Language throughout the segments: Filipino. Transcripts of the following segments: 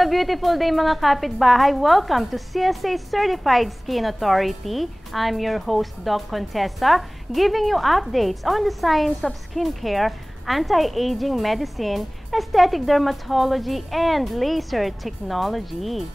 A beautiful day mga kapitbahay. Welcome to CSA Certified Skin Authority. I'm your host, Doc Contessa, giving you updates on the science of skincare, anti-aging medicine, aesthetic dermatology, and laser technology.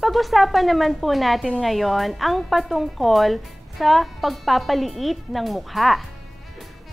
Pag-usapan naman po natin ngayon ang patungkol sa pagpapaliit ng mukha.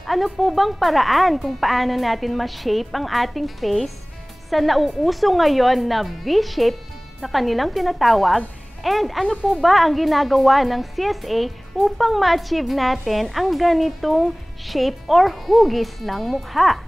Ano po bang paraan kung paano natin ma-shape ang ating face sa nauuso ngayon na V-shape na kanilang tinatawag and ano po ba ang ginagawa ng CSA upang ma-achieve natin ang ganitong shape or hugis ng mukha.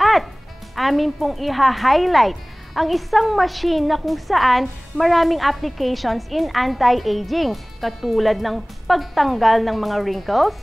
At amin pong iha-highlight ang isang machine na kung saan maraming applications in anti-aging katulad ng pagtanggal ng mga wrinkles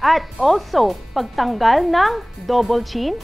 at also pagtanggal ng double chin,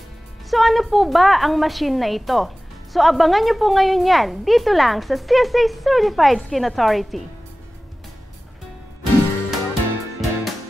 So ano po ba ang machine na ito? So abangan niyo po ngayon yan dito lang sa CSA Certified Skin Authority.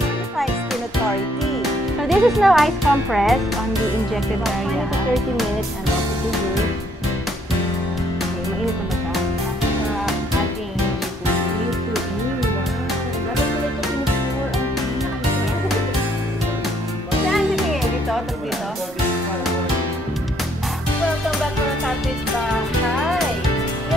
Certified Skin Authority. So this is now ice compress on the injected area. 30 minutes and also to do.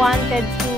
Wanted to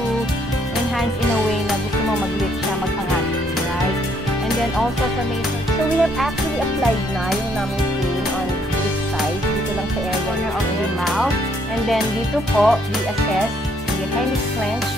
enhance in a way na gusto mo mag-lift siya, mag-angat. Right? And then also sa mason. So we have actually applied na yung namin cream on this side. Dito lang sa area corner of the mouth. And then dito po, we assess. We kindly clench.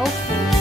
Okay.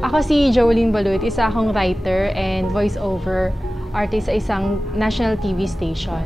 Ako si Jolene Balut, isa akong writer and voiceover artist sa isang national TV station.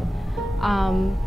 Um,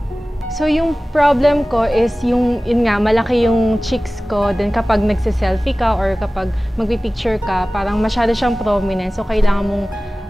so yung problem ko is yung, yun nga, malaki yung cheeks ko. Then kapag nagsiselfie ka or kapag magpipicture ka, parang masyado siyang prominent. So kailangan mong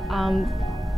um,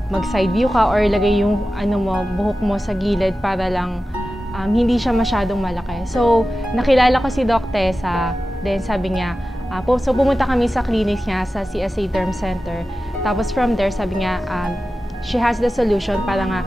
mag-side view ka or lagay yung ano mo, buhok mo sa gilid para lang um, hindi siya masyadong malaki. So nakilala ko si Doc Tessa. Then sabi niya, Uh, so pumunta kami sa clinic niya sa CSA Derm Center. Tapos from there, sabi niya, um, she has the solution para nga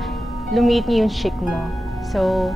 lumiit niya yung cheek mo. So,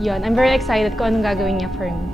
yun. I'm very excited kung anong gagawin niya for me.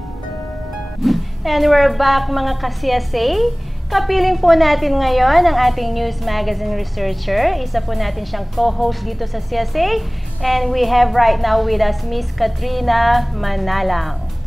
And we're back mga ka-CSA. Kapiling po natin ngayon ang ating news magazine researcher. Isa po natin siyang co-host dito sa CSA. And we have right now with us Miss Katrina Manalang.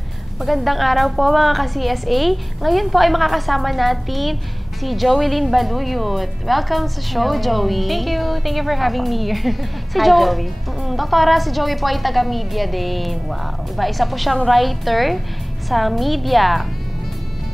Magandang araw po mga ka-CSA. Ngayon po ay makakasama natin si Joelyn Baluyot. Welcome sa show, Hello. Joey. Thank you. Thank you for having me here. Si Hi, Jo- Joey. Mm, Doktora, si Joey po ay taga-media din. Wow. Diba? Isa po siyang writer sa media.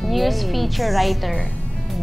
News Yes. feature writer.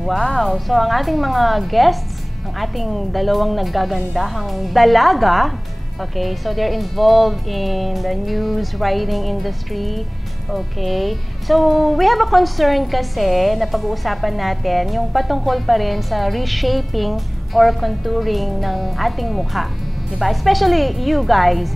Wow! So, ang ating mga guests, ang ating dalawang naggagandahang dalaga, okay, so they're involved in the news writing industry, okay. So, we have a concern kasi na pag-uusapan natin yung patungkol pa rin sa reshaping or contouring ng ating mukha. Diba? Especially you guys.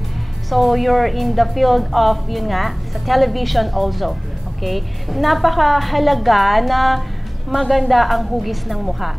So, you're in the field of, yun nga, sa television also. Okay? Napakahalaga na maganda ang hugis ng mukha.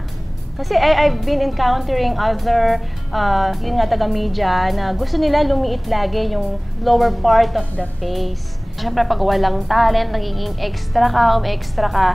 Kasi I, I've been encountering other, uh, yun nga, taga-media, na gusto nila lumiit lagi yung lower part of the face. Siyempre, pag walang talent, nagiging extra ka, um-extra ka.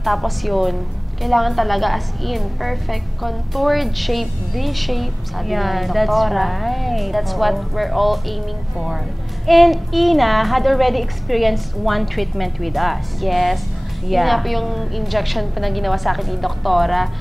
Tapos yun, kailangan talaga as in, perfect, contoured shape, V-shape, sabi Yeah, nga ni that's Doktora. right. That's Oo. what we're all aiming for. And Ina had already experienced one treatment with us. Yes. Yun Yeah. nga po yung injection po na ginawa sa akin ni Doktora.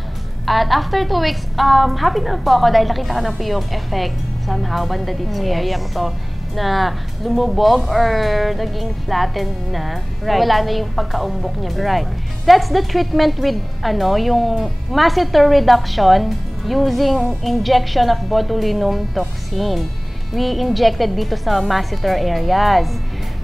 At after two weeks, um, happy na po ako dahil nakita ko na po yung effect somehow, banda dito sa Yes. area to na lumubog or naging flattened na. Right. Wala na yung pagkaumbok niya before. Right. That's the treatment with ano, yung masseter reduction using injection of botulinum toxin. We injected dito sa masseter areas.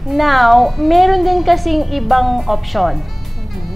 Now, meron din kasing ibang option.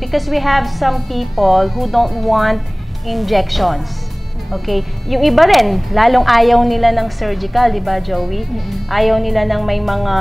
Because we have some people who don't want injections. Okay? Yung iba rin, lalong ayaw nila ng surgical, di ba, Joey? Ayaw nila ng may mga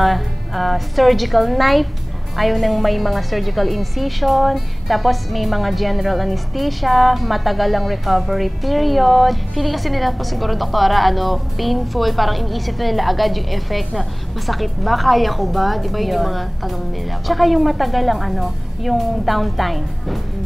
ah, surgical knife, ayaw ng may mga surgical incision, tapos may mga general anesthesia, matagal ang recovery period. Feeling kasi nila po siguro, doktora, ano, painful, parang iniisip na nila agad yung effect na masakit ba, kaya ko ba? Di ba yun yung Yun. mga tanong nila? Tsaka yung matagal ang ano, yung downtime.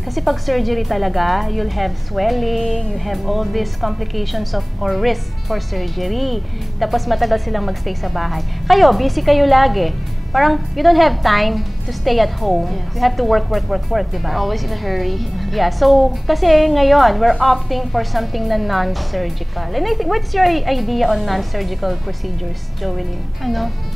Kasi pag surgery talaga, you'll have swelling, you have all these complications of or risk for surgery. Tapos matagal silang magstay sa bahay. Kayo, busy kayo lagi. Parang you don't have time to stay at home. Yes. You have to work, work, work, work, di ba? always in a hurry. Yeah, so kasi ngayon, we're opting for something na non-surgical. And I think, what's your idea on non-surgical procedures, Joelyn? Ano,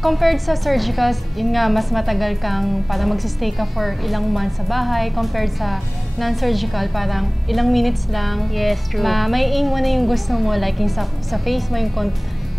compared sa surgical, yun nga, mas matagal kang para magsistay ka for ilang months sa bahay compared sa non-surgical, parang ilang minutes lang. Yes, true. Ma may aim mo na yung gusto mo, like yung sa, sa face mo, yung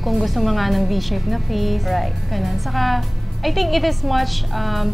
kung, gusto mo nga ng V-shape na face. Right. Ganun. Saka, I think it is much, um,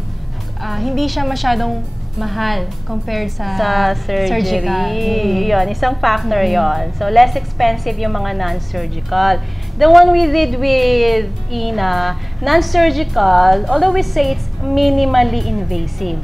ah, hindi siya masyadong mahal compared sa, sa surgery. surgical. Mm. Yun, isang factor yon. So, less expensive yung mga non-surgical. The one we did with Ina, non-surgical, although we say it's minimally invasive.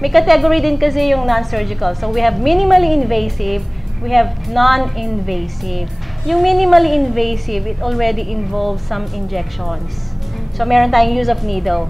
May category din kasi yung non-surgical. So, we have minimally invasive, we have non-invasive. Yung minimally invasive, it already involves some injections. So, meron tayong use of needle.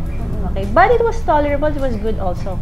Okay, but it was tolerable, it was good also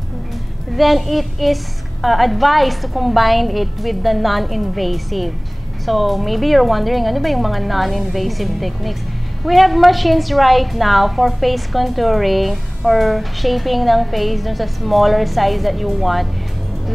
then it is uh, advised to combine it with the non-invasive. So maybe you're wondering, ano ba yung mga non-invasive techniques? We have machines right now for face contouring or shaping ng face dun sa smaller size that you want.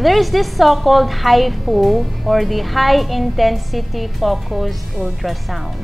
There's this so-called HIFU or the High Intensity Focused Ultrasound.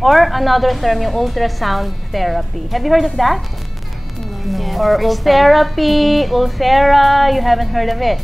Or another term, yung ultrasound therapy. Have you heard of that? Yeah, or first time. Ultherapy, Ulthera, you haven't heard of it?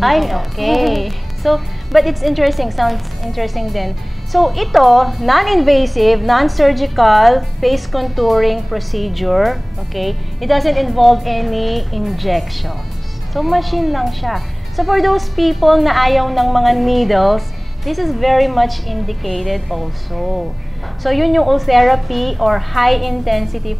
Ay, okay. So, but it's interesting, sounds interesting then. So, ito, non-invasive, non-surgical face contouring procedure, okay? It doesn't involve any injections. So, machine lang siya. So, for those people na ayaw ng mga needles, this is very much indicated also. So, yun yung ultherapy or high-intensity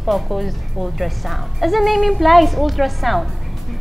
focused ultrasound. As the name implies, ultrasound.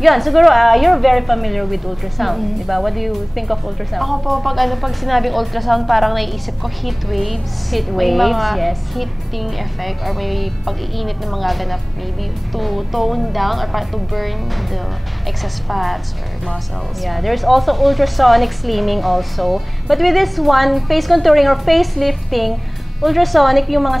Yun, siguro ah, you're very familiar with ultrasound, di ba? What do you think of ultrasound? Ako po, pag ano, pag sinabing ultrasound, parang naiisip ko heat waves. Heat May waves, mga yes. heating effect or may pag-iinit na mga ganap maybe to tone down or to burn the excess fats or muscles. Yeah, there's also ultrasonic slimming also. But with this one, face contouring or facelifting, ultrasonic yung mga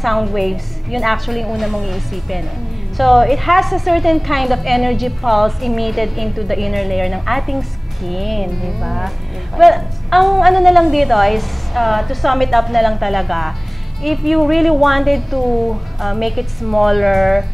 sound waves, yun actually yung una mong iisipin. eh. So, it has a certain kind of energy pulse emitted into the inner layer ng ating skin, di ba? Well, ang ano na lang dito is, uh, to sum it up na lang talaga, if you really wanted to uh, make it smaller,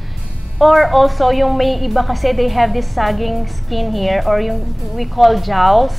Or also, yung may iba kasi they have this sagging skin here or yung we call jowls.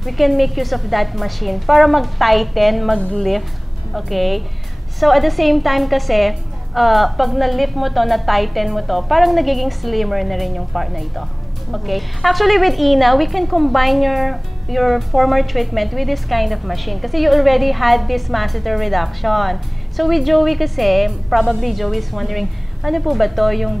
We can make use of that machine para mag-tighten, mag-lift. Okay? So, at the same time kasi, uh, pag na-lift mo to, na-tighten mo to, parang nagiging slimmer na rin yung part na ito. Okay? Actually, with Ina, we can combine your your former treatment with this kind of machine kasi you already had this masseter reduction. So, with Joey kasi, probably Joey is wondering, ano po ba to yung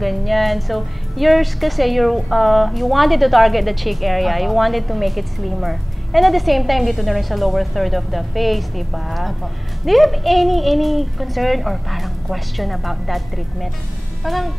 ganyan? So, yours kasi, you're, uh, you wanted to target the cheek area. You wanted to make it slimmer. And at the same time, dito na rin sa lower third of the face, di ba? Do you have any any concern or parang question about that treatment? Parang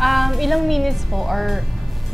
um, ilang minutes po or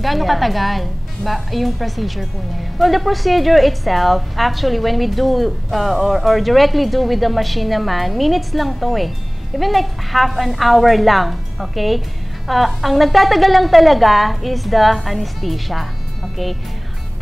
gaano Yeah. katagal ba yung procedure po na yun? Well, the procedure itself, actually, when we do uh, or, or directly do with the machine naman, minutes lang to eh. Even like half an hour lang, okay? Uh, ang nagtatagal lang talaga is the anesthesia, okay?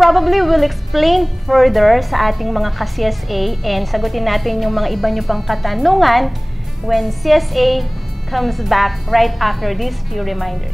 Probably we'll explain further sa ating mga ka-CSA and sagutin natin yung mga iba nyo pang katanungan when CSA comes back right after these few reminders.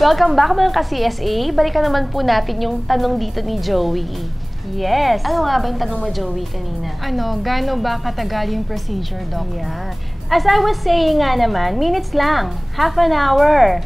Welcome back mga ka-CSA. Balikan naman po natin yung tanong dito ni Joey. Yes. Ano nga ba yung tanong mo, Joey, kanina? Ano, gaano ba katagal yung procedure, Doc? Yeah. As I was saying nga naman, minutes lang, half an hour.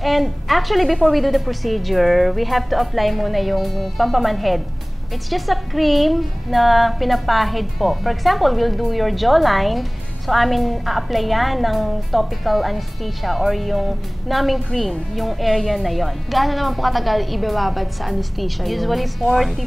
And actually, before we do the procedure, we have to apply muna yung pampamanhead. It's just a cream na pinapahid po. For example, we'll do your jawline. So, amin a-applyan ng topical anesthesia or yung naming cream, yung area na yon. Gaano naman po katagal ibababad sa anesthesia? Usually 45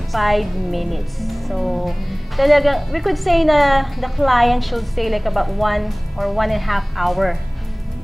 minutes. So, talagang, we could say na the client should stay like about one or one and a half hour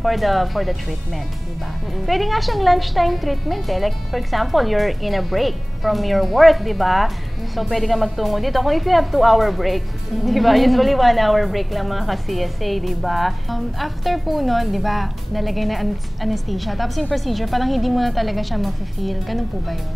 for the for the treatment, di ba? Pwede nga siyang lunchtime treatment eh. Like, for example, you're in a break from your work, di ba? So, pwede ka magtungo dito. Kung if you have two-hour break, di ba? Usually one-hour break lang mga ka-CSA, di ba? Um, after po nun, di ba, nalagay na an- anesthesia. Tapos yung procedure, parang hindi mo na talaga siya mafe-feel. Ganun po ba yun?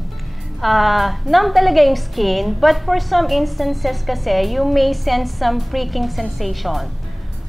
uh, numb talaga yung skin, but for some instances kasi, you may sense some pricking sensation.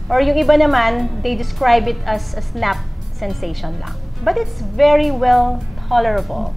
Or yung iba naman, they describe it as a snap sensation lang. But it's very well tolerable.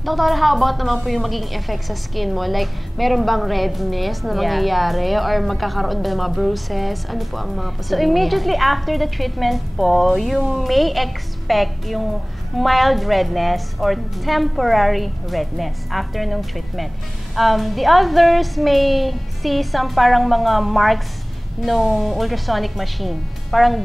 Doktor, how about naman po yung magiging effect sa skin mo? Like, meron bang redness na Yeah. nangyayari? Or magkakaroon ba ng mga bruises? Ano po ang mga So posibleng immediately after the treatment po, you may expect yung mild redness or temporary redness after nung treatment. Um, the others may see some parang mga marks nung ultrasonic machine. Parang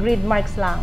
grid marks lang.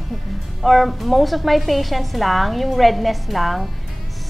Or most of my patients lang, yung redness lang.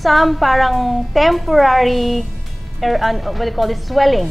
Some parang temporary, er, an- what do you call this, swelling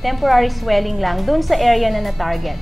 temporary swelling lang dun sa area na na-target.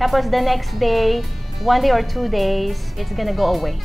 Tapos the next day, one day or two days, it's gonna go away.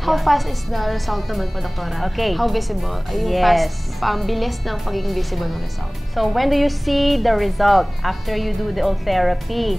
How fast is the result naman po, doktora? Okay. How visible? Yung Yes. fast, ang bilis ng pagiging visible ng result. So, when do you see the result after you do the old therapy?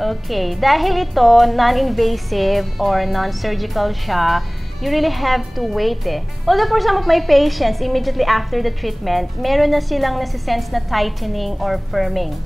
Okay, dahil ito non-invasive or non-surgical siya, you really have to wait eh. Although for some of my patients, immediately after the treatment, meron na silang nasisense na tightening or firming.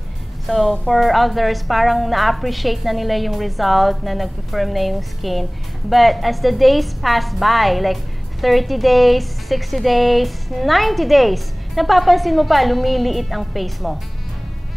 So, for others, parang na-appreciate na nila yung result na nag-firm na yung skin. But as the days pass by, like 30 days, 60 days, 90 days, napapansin mo pa, lumiliit ang face mo.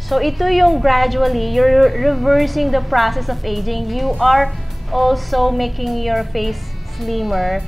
So, ito yung gradually, you're reversing the process of aging. You are also making your face slimmer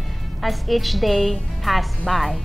as each day pass by.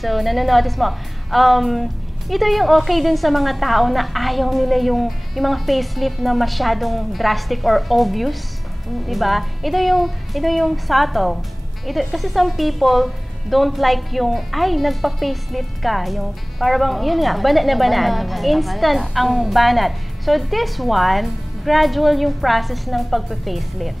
So, nanonotice mo. Um, ito yung okay din sa mga tao na ayaw nila yung, yung mga facelift na masyadong drastic or obvious. Mm-mm. 'di ba? Ito yung ito yung subtle. Ito kasi some people don't like yung ay nagpa-facelift ka, yung para bang yun nga, banat na banat. banat, Instant banat. ang banat. So this one, gradual yung process ng pagpa-facelift.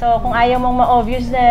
So kung ayaw mong ma-obvious na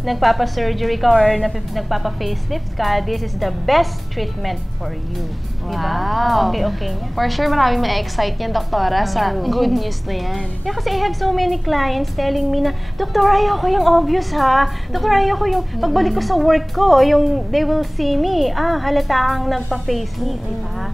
nagpapa-surgery ka or nagpapa-facelift ka, this is the best treatment for you. Wow. Okay, okay niya. For sure, maraming ma-excite yan, doktora, sa Mm. good news na yan. Yeah, kasi I have so many clients telling me na, Doktor, ayoko yung obvious ha. Doktor, ayoko yung pagbalik ko sa work ko, yung they will see me, ah, halata kang nagpa-facelift, di ba?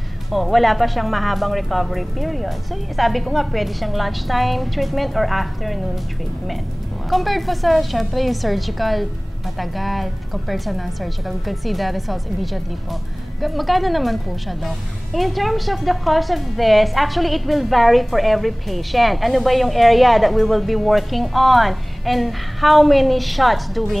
Oh, wala pa siyang mahabang recovery period. So, sabi ko nga, pwede siyang lunchtime treatment or afternoon treatment. Compared po sa, syempre, yung surgical, matagal. Compared sa non-surgical, we could see the results immediately po. Magkano naman po siya, Doc? In terms of the cost of this, actually it will vary for every patient. Ano ba yung area that we will be working on? And how many shots do we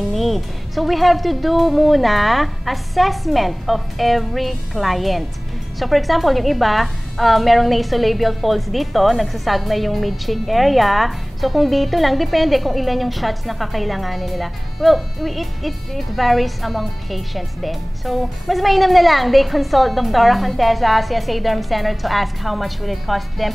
need? So we have to do muna assessment of every client. So for example, yung iba, uh, merong nasolabial folds dito, nagsasag na yung mid-cheek area. So kung dito lang, depende kung ilan yung shots na kakailanganin nila. Well, we- it, it, it varies among patients din. So, mas mainam na lang, they consult Dr. Contessa, CSA Derm Center to ask how much will it cost them.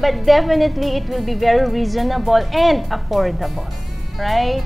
But definitely, it will be very reasonable and affordable. Right?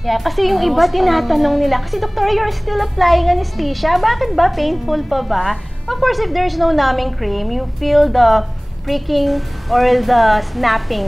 Yeah, kasi yung iba tinatanong nila, kasi Doctor, you're still applying anesthesia, bakit ba? Painful pa ba? Of course, if there's no numbing cream, you feel the pricking or the snapping.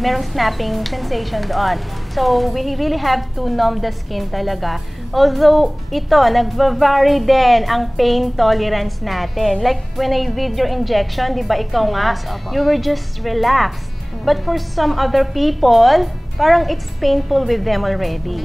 Merong snapping sensation doon. So, we really have to numb the skin talaga. Although, ito, nagva-vary din ang pain tolerance natin. Like, when I did your injection, di ba, ikaw nga, Yes, you were just relaxed. But for some other people, parang it's painful with them already.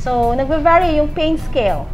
So, nagva-vary yung pain scale.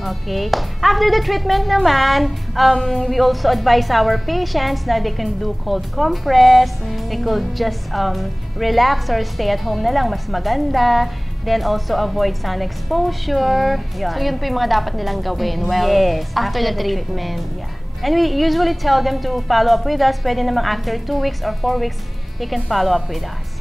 Okay? After the treatment naman, um, we also advise our patients na they can do cold compress. They could just um, relax or stay at home na lang, mas maganda. Then also avoid sun exposure. Yan. So, yun po yung mga dapat nilang gawin. Well, yes, after, the, treatment. Yeah. And we usually tell them to follow up with us. Pwede namang after 2 weeks or 4 weeks, they can follow up with us.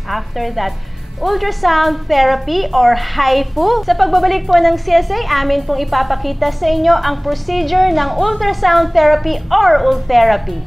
After that, ultrasound therapy or HIFU. Sa pagbabalik po ng CSA, amin pong ipapakita sa inyo ang procedure ng ultrasound therapy or ultherapy.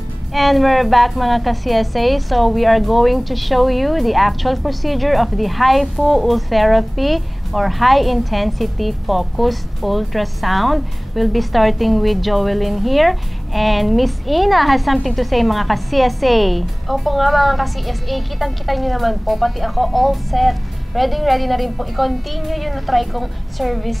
And we're back mga ka-CSA. So we are going to show you the actual procedure of the HIFU ultherapy or high intensity focused ultrasound. We'll be starting with Joelyn here. And Miss Ina has something to say mga ka-CSA. Opo nga mga ka-CSA, kitang-kita nyo naman po, pati ako all set. Ready, ready na rin po. I-continue yung na-try kong service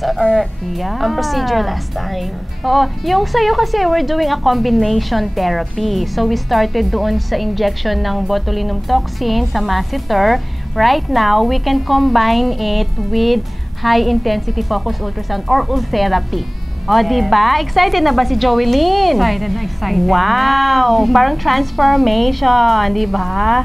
or Yeah. ang procedure last time. Oo. Yung sa'yo kasi, we're doing a combination therapy. So, we started doon sa injection ng botulinum toxin sa masseter. Right now, we can combine it with high-intensity focused ultrasound or ultherapy. O, Yes. di ba? Excited na ba si Joelyn? Excited na excited. Wow! Parang transformation, di ba?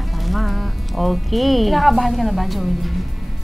Tama. Okay. Kinakabahan ka na ba, Jolie?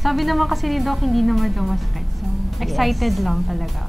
Sabi naman kasi ni Doc, hindi naman daw masakit. So, excited lang talaga.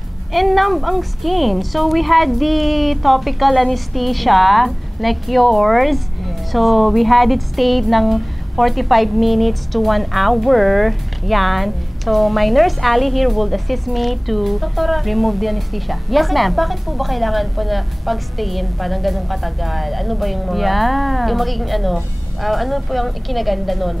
And numb ang skin. So, we had the topical anesthesia, like yours. Yes. So, we had it stayed ng 45 minutes to 1 hour. Yan. So, my nurse Ali here will assist me to Doktora, remove the anesthesia. Yes, ma'am. Bakit po ba kailangan po na pag-stayin pa ng ganong katagal? Ano ba yung mga... Yeah. Yung magiging ano, ah, ano po yung ikinaganda nun?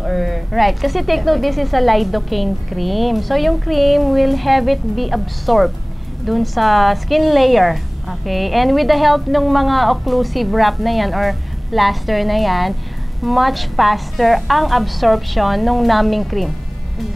Or... Right. Kasi take note, this is a lidocaine cream. So, yung cream will have it be absorbed dun sa skin layer. Okay? And with the help ng mga occlusive wrap na yan or plaster na yan, much faster ang absorption ng numbing cream.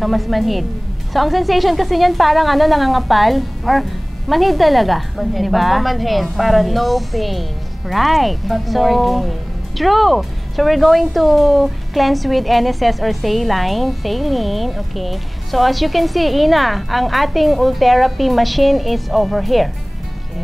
So, mas manhid. So, ang sensation kasi niyan parang ano, nangangapal or manhid talaga. Manhead. Di ba? Pagmamanhead, Oh, para yes. no pain. Right. But so, more gain. True. So we're going to cleanse with NSS or saline, saline, okay. So as you can see, Ina, ang ating ultherapy machine is over here.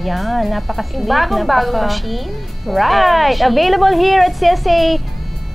Yan, napaka-sleek, Yung bagong-bagong napaka- machine. Right. Machine. Available here at CSA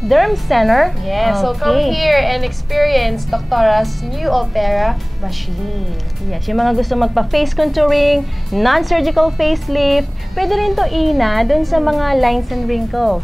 Derm Center. Yes, so come Okay. here and experience Doctora's new Altera machine. Yes, yung mga gusto magpa-face contouring, non-surgical facelift, pwede rin to Ina dun sa mga lines and wrinkles.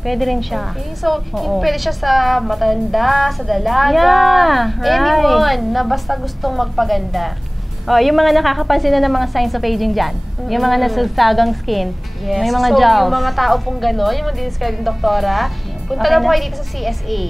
Pwede rin siya. Okay, so Oo. pwede siya sa matanda, sa dalaga, Yeah, right. anyone na basta gustong magpaganda. Oh, yung mga nakakapansin na ng mga signs of aging dyan. Yung mga nasasagang skin. Yes. May mga so, jowls. yung mga tao pong gano'n, yung mga dinescribe ng doktora, punta Okay na po kayo dito sa CSA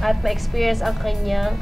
at ma-experience ang kanyang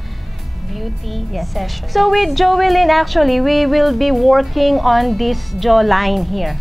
beauty Yes. session. So with Joelyn, actually, we will be working on this jawline here.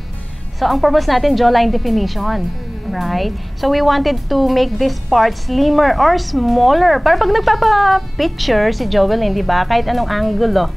So ang purpose natin, jawline definition. Right? So we wanted to make this part slimmer or smaller. Para pag nagpapa-picture si Joelyn, di ba? Kahit anong angulo,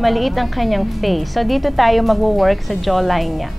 maliit ang kanyang face. So dito tayo magwo-work sa jawline niya.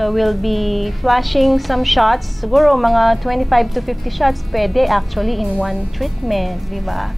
So we'll be flashing some shots. Siguro mga 25 to 50 shots pwede actually in one treatment, di ba?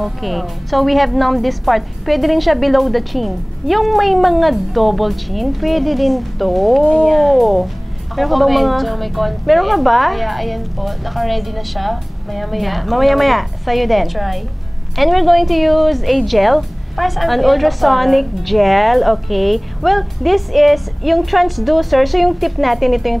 Okay. So we have numbed this part. Pwede rin siya below the chin. Yung may mga double chin, pwede din to. Meron ka bang mga... medyo may konti. Meron ka ba? Kaya ayan po, naka-ready na siya. Maya-maya. Yeah, mamaya-maya, sa'yo din. Try. And we're going to use a gel An ultrasonic gel, okay. Well, this is yung transducer. So, yung tip natin, ito yung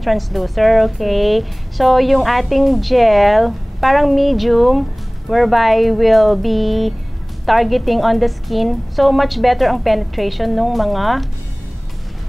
transducer, okay. So, yung ating gel, parang medium, whereby we'll be targeting on the skin. So, much better ang penetration ng mga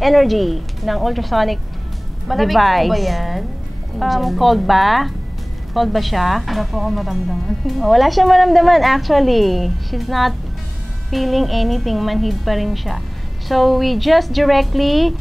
energy ng ultrasonic Malamig device. po ba yan? Um, cold ba? Cold ba siya? Wala po ako maramdaman. Oh, wala siya maramdaman actually. She's not feeling anything. Manhid pa rin siya. So, we just directly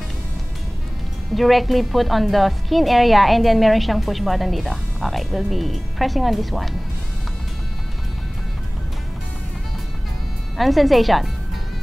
directly put on the skin area and then meron siyang push button dito. Okay, we'll be pressing on this one. Ang sensation?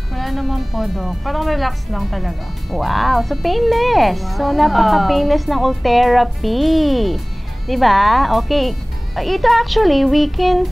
Wala naman po, Doc. Parang relax lang talaga. Wow, so painless. So, Wow. napaka-painless ng Ultherapy. Di ba? Okay. Uh, Ito actually, we can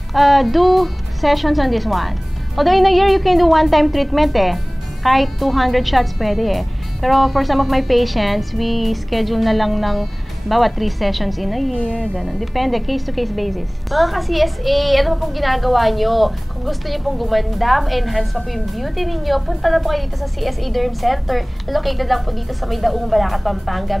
uh, do sessions on this one. Although in a year, you can do one-time treatment eh. Kahit 200 shots pwede eh. Pero for some of my patients, we schedule na lang ng bawa 3 sessions in a year, ganun. Depende, case-to-case basis. Mga ka-CSA, ano pa pong ginagawa nyo? Kung gusto nyo pong gumanda, enhance pa po yung beauty ninyo, punta na po kayo dito sa CSA Derm Center located lang po dito sa may Daung, Balacat, Pampanga,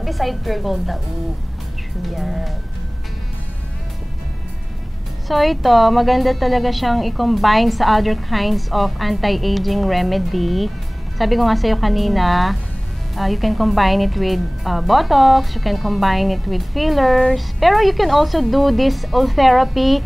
beside Pure Gold Daung. Yan. So ito, maganda talaga siyang i-combine sa other kinds of anti-aging remedy. Sabi ko nga sa'yo kanina, uh, you can combine it with uh, Botox, you can combine it with fillers, pero you can also do this therapy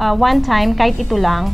uh, one time, kahit ito lang,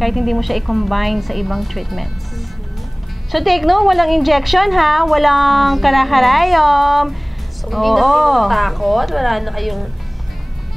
kahit hindi mo siya i-combine sa ibang treatments. So take no, walang injection ha, walang karakarayom. So, hindi na Oo. kayo takot, wala na kayong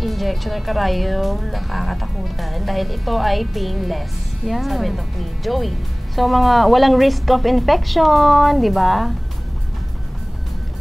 injection or karayom nakakatakutan dahil ito ay painless. Yeah. Sabi ng ni Joey. So, mga walang risk of infection, di ba?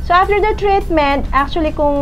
So, after the treatment, actually, kung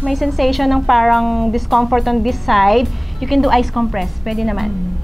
may sensation ng parang discomfort on this side, you can do ice compress. Pwede naman. No.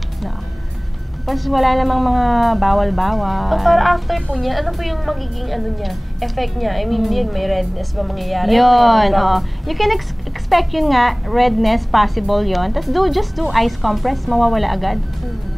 Tapos, wala namang mga bawal-bawal. Doktor, after po niya, ano po yung magiging ano niya, effect niya? I mean, yun, may redness ba mangyayari? Yun, May- oh. You can ex- expect yun nga, redness, possible yun. Tapos, do, just do ice compress, mawawala agad. Mm.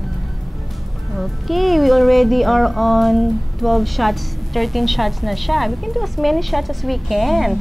Okay, we already are on 12 shots, 13 shots na siya. We can do as many shots as we can.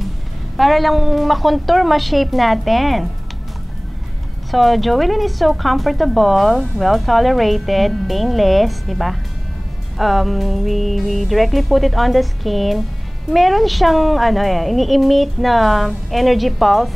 Para lang makontour, ma-shape natin. So, Joelyn is so comfortable, well tolerated, painless, di ba? Um, we, we directly put it on the skin. Meron siyang, ano eh, ini-emit na energy pulse,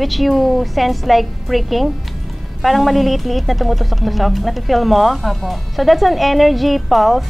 which you sense like pricking. Parang maliliit-liit na tumutusok-tusok. Nafe-feel mo? Opo. So that's an energy pulse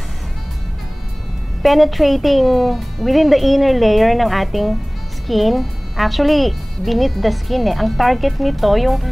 penetrating within the inner layer ng ating skin. Actually, beneath the skin eh. Ang target nito, yung,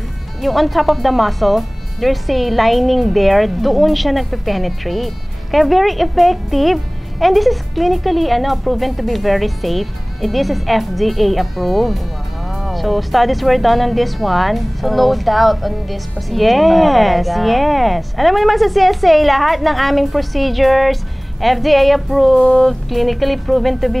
yung on top of the muscle, there's a lining there, doon siya nagpe-penetrate. Kaya very effective. And this is clinically ano, proven to be very safe. This is FDA approved. Wow. So studies were done on this one. So, no doubt on this procedure Yes, yes. Alam mo naman sa CSA, lahat ng aming procedures, FDA approved, clinically proven to be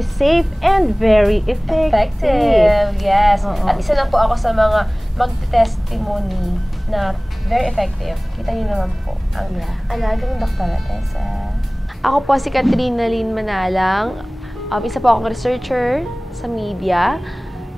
safe, and very effective. Effective, yes. Oo. At isa lang po ako sa mga mag-testimony na very effective. Kita niyo naman po ang Yeah. alagang Dr. Tessa. Ako po si Katrina Lynn Manalang. Um, isa po akong researcher sa media.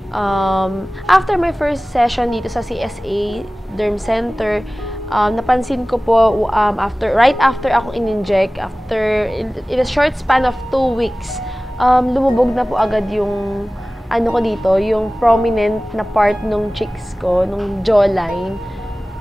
Um, after my first session dito sa CSA Derm Center, um, napansin ko po um, after right after akong in-inject, after in, in a short span of two weeks, um, lumubog na po agad yung ano ko dito, yung prominent na part nung cheeks ko, nung jawline.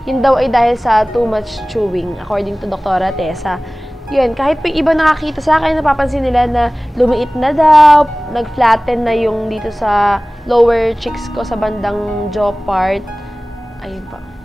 Yun daw ay dahil sa too much chewing, according to Dr. Tessa. Yun, kahit pa iba nakakita sa akin, napapansin nila na lumiit na daw, nag-flatten na yung dito sa lower cheeks ko sa bandang jaw part. Ayun pa.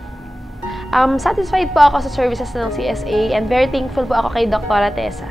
Um, satisfied po ako sa services ng CSA and very thankful po ako kay Dr. Tessa.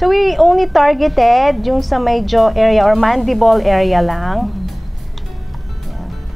So we only targeted yung sa may jaw area or mandible area lang.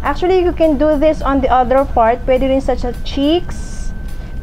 Actually, you can do this on the other part. Pwede rin sa cheeks.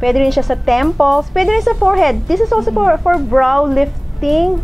Pwede rin siya sa temples. Pwede rin sa forehead. This is also for, for brow lifting.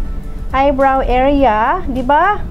Eyebrow area. Di ba?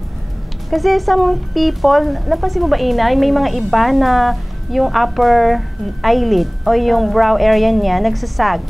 Kasi some people, napansin mo ba Ina, may mga iba na yung upper eyelid o yung brow area niya nagsasag.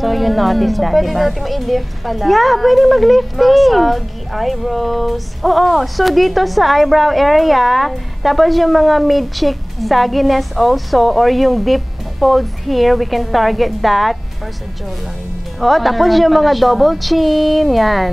So you notice So, that, pwede di ba? natin ma-lift pala. Yeah, pwede mag-lifting. Mga saggy eyebrows. Oo. So, dito sa eyebrow area, tapos yung mga mid-cheek sagginess also, or yung deep folds here, we can target that. Or sa jawline niya. Oh, tapos Corner yung mga siya. double chin, yan.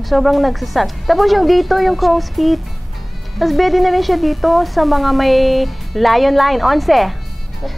Sobrang nagsasag. Tapos yung dito, yung crow's feet. Tapos pwede na rin siya dito sa mga may lion line, onse.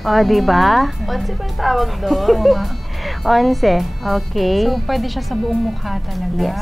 O, di ba? What's ba yung tawag doon? Onse. Okay. So, pwede siya sa buong mukha talaga. Yes.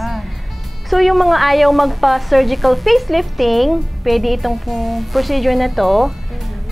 So, yung mga ayaw magpa-surgical facelifting, pwede itong mm, procedure na to.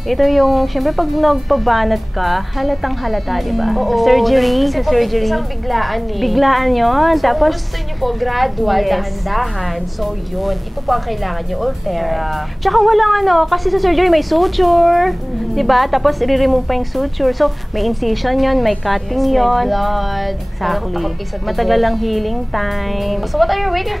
Ito yung, syempre pag nagpabanat ka, halatang halata, di ba? Mm. Oo. Sa surgery, kasi sa surgery. Isang biglaan eh. Biglaan yon So, Tapos, gusto niyo po gradual, Yes. dahan-dahan, so yun. Ito po ang kailangan niyo, Ultera. Tsaka walang ano, kasi sa surgery may suture, Mhm. 'di ba? Tapos i-remove pa yung suture. So, may incision 'yon, may cutting Yes, may 'yon. blood. Exactly. Matagal lang healing time. So what are you waiting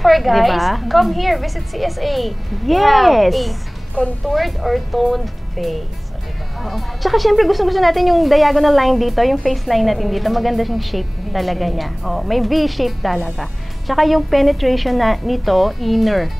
for, guys? Diba? Come here, visit CSA. Yes. have a contoured or toned face. O, diba? Oo. Tsaka syempre gusto gusto natin yung diagonal line dito, yung face line natin dito, maganda siyang shape talaga niya. Oh, may V shape talaga. Tsaka yung penetration na nito inner.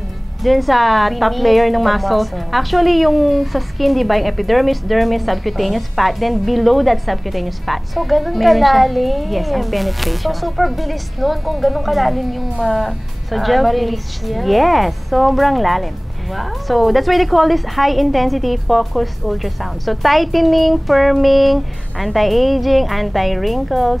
Dun sa top layer ng muscle. muscle. Actually, yung sa skin, di ba, yung epidermis, dermis, subcutaneous fat, then below that subcutaneous fat, So, ganun Meron siya. kalalim. Yes, ang penetration. So, super bilis nun kung ganun kalalim yung ma, So, gel ma-release fix- niya. Yes, sobrang lalim. Wow. So, that's why they call this high intensity focused ultrasound. So, tightening, firming, anti-aging, anti-wrinkles,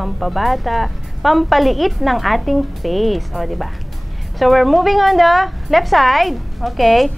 pampabata, pampaliit ng ating face. O, di ba? So, we're moving on the left side. Okay.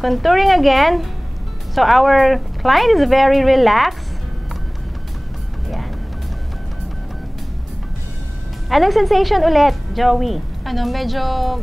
Contouring again. So, our client is very relaxed. Yan. Anong sensation ulit, Joey? Ano, medyo,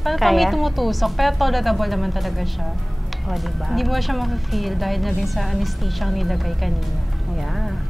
parang pa may tumutusok, pero tolerable naman talaga siya. O, di ba? Hindi mo siya ma-feel dahil na din sa anesthesia ang nilagay kanina. Yeah.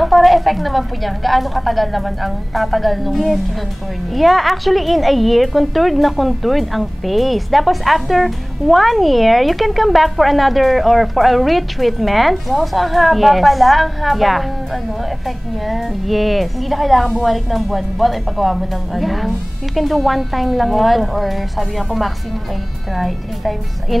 So, para effect naman po niya, gaano katagal naman ang tatagal nung Yes. kinontour niya? Yeah, actually in a year, contoured na contoured ang face. Tapos after one year, you can come back for another or for a retreatment. Wow, so ang haba Yes. pala, ang haba Yeah. ng ano, effect niya. Yes. Hindi na kailangan bumalik ng buwan-buwan ay paggawa mo ng ano, Yeah. You can do one time lang one ito. or sabi nga po maximum ay try three times In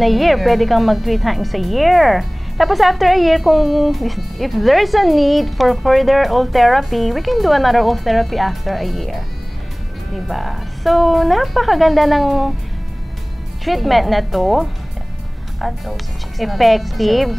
a year, pwede kang mag three times a year. Tapos after a year, kung if there's a need for further old therapy, we can do another old therapy after a year. Diba? So, napakaganda ng treatment na to. At also, effective.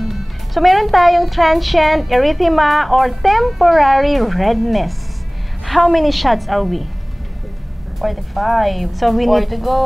So, meron tayong transient erythema or temporary redness. How many shots are we? 45. So, we Four need- to go.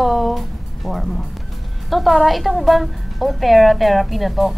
Four more. Doktora, itong bang Ultera therapy na to,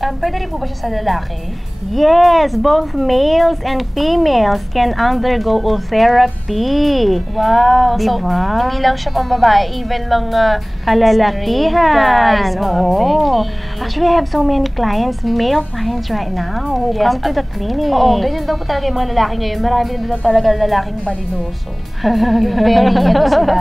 um, pwede rin po ba siya sa lalaki? Yes, both males and females can undergo therapy. Wow! So, Diba? hindi lang siya pang babae, even mga Kalalakihan. Guys, Oo. Actually, I have so many clients, male clients right now who Yes, come to the clinic. Oo, ganyan daw po talaga yung mga lalaki ngayon. Marami na daw talaga lalaking balinoso. yung very, ano sila,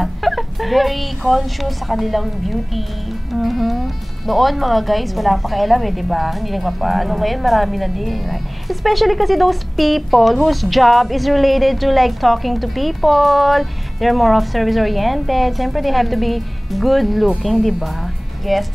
very conscious sa kanilang beauty. Mhm. Noon, mga guys, wala pa kailam eh, di ba? Hindi nagpapa, ano, ngayon marami na din. Right. Especially kasi those people whose job is related to like talking to people, they're more of service-oriented. Siyempre, they have to be good-looking, di ba? Yes.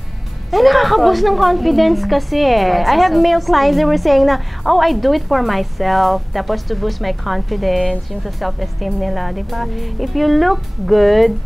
Ay, nakakaboost ng confidence kasi eh. I have male clients that were saying na, oh, I do it for myself. Tapos to boost my confidence, yung sa self-esteem nila, di ba? If you look good,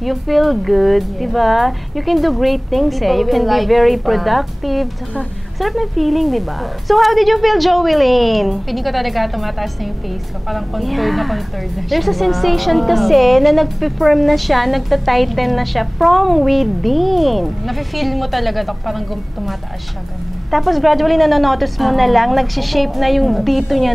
you feel good, di ba? You can do great things People eh. You can will be like very pa. productive. Tsaka, sarap na feeling, di ba? So, how did you feel, Lane? Feeling ko talaga tumataas na yung face ko. Parang contoured na Yeah. contoured na siya. There's a sensation kasi na nag-firm na siya, nagta-tighten na siya from within. Nafe-feel mo talaga, Dok, parang tumataas siya. Ganun. Tapos gradually na-notice mo na lang, nagsishape na yung dito niya,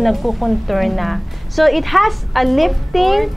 nagkukontour na. So it has a lifting,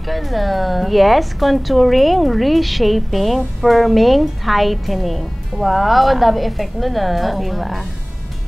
yes, contouring, reshaping, firming, tightening. Wow, ang dami effect nun ah. Di ba?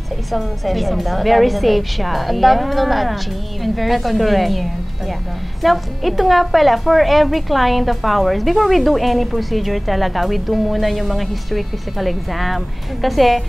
Sa isang session Isang- lang. ang Very na safe siya. Ang dami mo nang na-achieve. And very That's correct. convenient. Yeah. Now, ito nga pala, for every client of ours, before we do any procedure talaga, we do muna yung mga history physical exam. Kasi,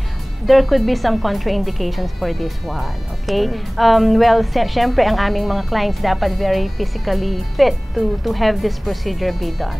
there could be some contraindications for this one, okay? Um, well, sy- syempre, ang aming mga clients dapat very physically fit to to have this procedure be done.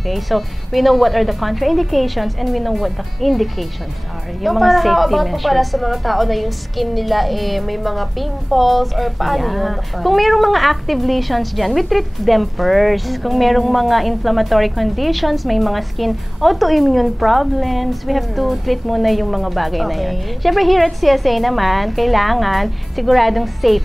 Okay? So, we know what are the contraindications and we know what the indications are. Yung No, mga para safety about po pala measures. sa mga tao na yung skin nila eh may mga pimples or paano Yeah. yun? Naka- Kung mayroong mga active lesions dyan, we treat them first. Kung mayroong mga inflammatory conditions, may mga skin autoimmune problems, we have to treat muna yung mga bagay na yun. Okay. Siyempre, here at CSA naman, kailangan siguradong safe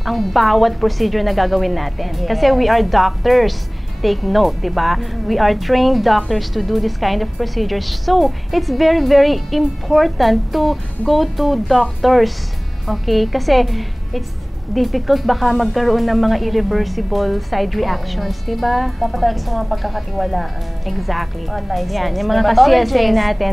ang bawat procedure na gagawin natin. Kasi Yes. we are doctors take note, di ba? We are trained doctors to do this kind of procedures. So, it's very, very important to go to doctors. Okay? Kasi, it's difficult baka magkaroon ng mga irreversible side reactions, di ba? Dapat talaga sa mga pagkakatiwalaan. Exactly. On license Yan, yung mga ka-CSA natin,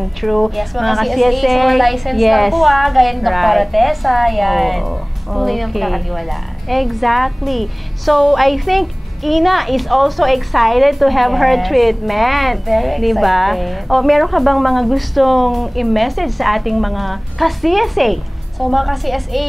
true. Yes, mga, CSA, sa mga license yes. lang po ah, gaya Dr. Right. Tessa, yan. Oo, Tunay ng okay. pagkakatiwalaan. Exactly. So, I think Ina is also excited to have her Yes. treatment. Very Di ba? excited. O, meron ka bang mga gustong i-message sa ating mga ka-CSA? So mga ka-CSA,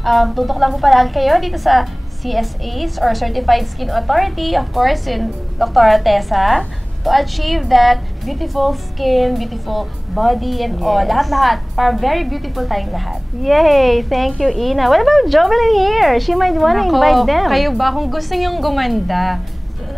um, tutok lang po palagi kayo dito sa CSAs or Certified Skin Authority, of course, in Dr. Tessa, to achieve that beautiful skin, beautiful body, and all. Yes. Lahat-lahat. Para very beautiful tayong lahat. Yay! Thank you, Ina. What about Jovelyn here? She might want to invite them. Kayo ba, kung gusto nyong gumanda,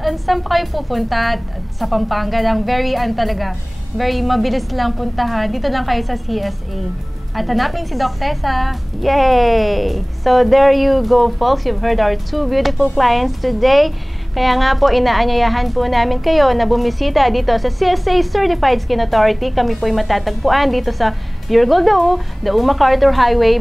an- saan pa kayo pupunta? Sa Pampanga lang, very, an talaga, very mabilis lang puntahan. Dito lang kayo sa CSA. At hanapin si Doc Tessa. Yay! So there you go folks. You've heard our two beautiful clients today. Kaya nga po, inaanyayahan po namin kayo na bumisita dito sa CSA Certified Skin Authority. Kami po ay matatagpuan dito sa Pure Gold Dao, Dao MacArthur Highway,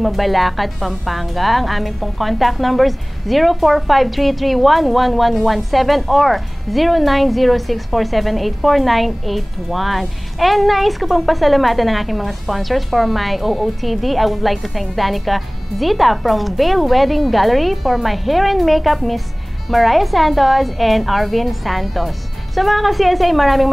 Mabalacat, Pampanga. Ang aming pong contact numbers 045-331-1117 or 0906-478-4981. And nais ko pong pasalamatan ng aking mga sponsors for my OOTD. I would like to thank Danica Zita from Veil Wedding Gallery for my hair and makeup, Miss Mariah Santos and Arvin Santos. So mga ka-CSA, maraming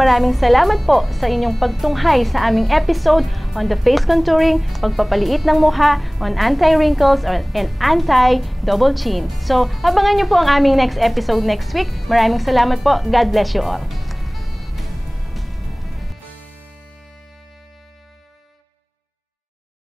maraming salamat po sa inyong pagtunghay sa aming episode on the face contouring, pagpapaliit ng mukha, on anti-wrinkles and anti-double chin. So, abangan nyo po ang aming next episode next week. Maraming salamat po. God bless you all.